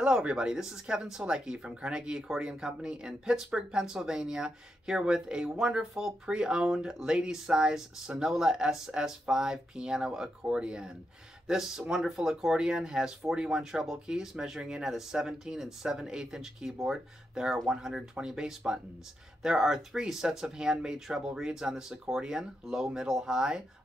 Hello everybody, this is Kevin Solecki from Carnegie Accordion Company in Pittsburgh, Pennsylvania, here with a wonderful pre-owned lady size Sonola SS5 piano accordion. This wonderful accordion has 41 treble keys measuring in at a 17 and 7 8 inch keyboard. There are 120 bass buttons. There are three sets of handmade treble reeds on this accordion, low, middle, high,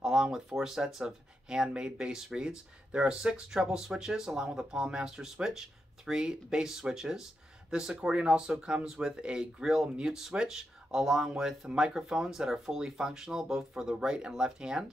along with four sets of handmade bass reeds. There are six treble switches along with a Palm Master switch, three bass switches. This accordion also comes with a grille mute switch along with microphones that are fully functional both for the right and left hand.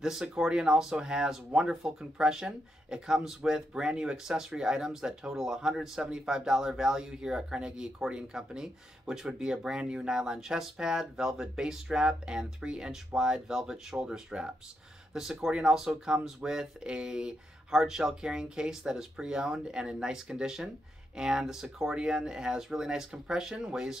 This accordion also has wonderful compression. It comes with brand new accessory items that total $175 value here at Carnegie Accordion Company, which would be a brand new nylon chest pad, velvet bass strap, and 3-inch wide velvet shoulder straps. This accordion also comes with a hard shell carrying case that is pre-owned and in nice condition. And this accordion has really nice compression, weighs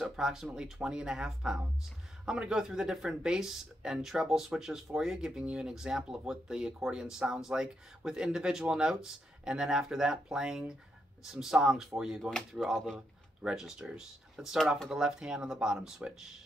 approximately 20 and a half pounds. I'm going to go through the different bass and treble switches for you, giving you an example of what the accordion sounds like with individual notes, and then after that playing some songs for you, going through all the registers. Let's start off with the left hand on the bottom switch.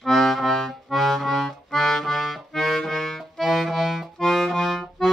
Música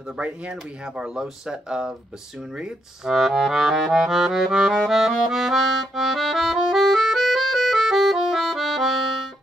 onto the right hand, we have our low set of bassoon reeds.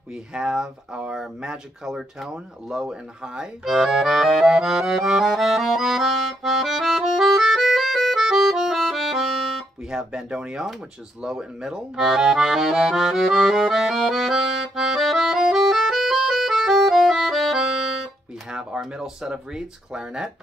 We have our magic color tone, low and high. We have bandoneon, which is low and middle. Our middle set of reeds, clarinet.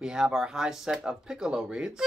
We have our high set of piccolo reeds.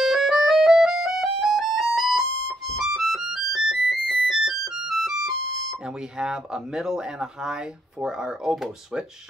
And we have a middle and a high for our oboe switch.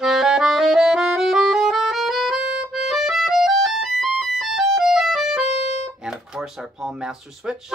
And of course our palm master switch.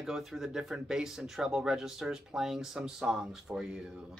To go through the different bass and treble registers playing some songs for you.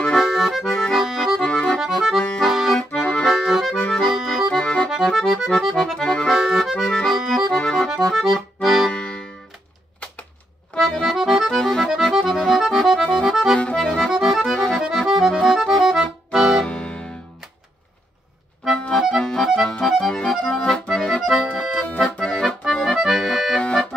Gracias.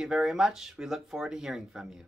Thank you very much. We look forward to hearing from you.